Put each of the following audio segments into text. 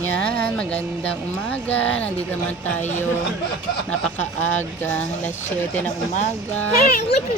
Yan, magandang umaga. Nandito naman tayo. Napakaaga. Alas 7 ng umaga.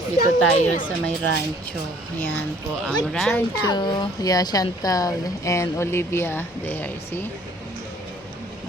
Dito tayo sa may rancho. Yan po ang rancho. Yeah, Chantal and Olivia there. See?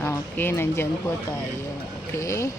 Okay, nandyan po tayo. Okay?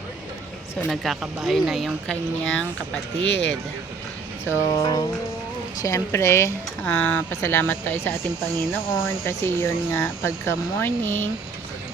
So, nagkakabayo na yung kanyang kapatid. So, Siyempre, ah, pasalamat tayo sa ating Panginoon kasi yun nga, pagka morning,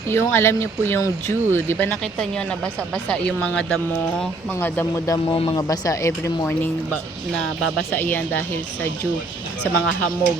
yung alam niyo po yung dew, di ba nakita niyo na basa-basa yung mga damo, mga damo-damo, mga basa every morning ba, na babasa yan dahil sa dew, sa mga hamog.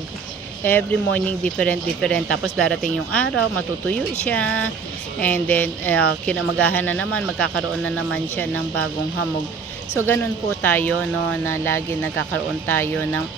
Every morning different different tapos darating yung araw, matutuyo siya. And then uh, kinamagahan na naman, magkakaroon na naman siya ng bagong hamog. So ganun po tayo no na lagi nagkakaroon tayo ng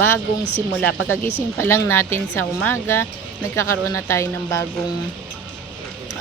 bagong simula. Pagkagising pa lang natin sa umaga, nagkakaroon na tayo ng bagong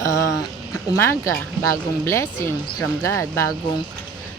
uh, umaga, bagong blessing from God, bagong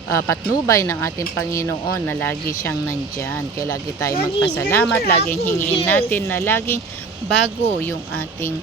uh, patnubay ng ating Panginoon na lagi siyang nandyan. Kaya lagi tayo magpasalamat, laging hingiin natin na laging bago yung ating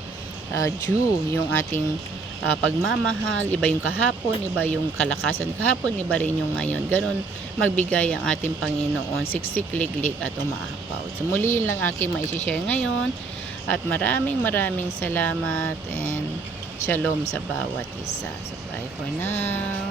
uh, due, yung ating uh, pagmamahal, iba yung kahapon, iba yung kalakasan kahapon, iba rin yung ngayon. Ganon magbigay ang ating Panginoon, siksik, liglig at umaapaw. So muli lang aking maisishare ngayon at maraming maraming salamat and shalom sa bawat isa. So bye for now.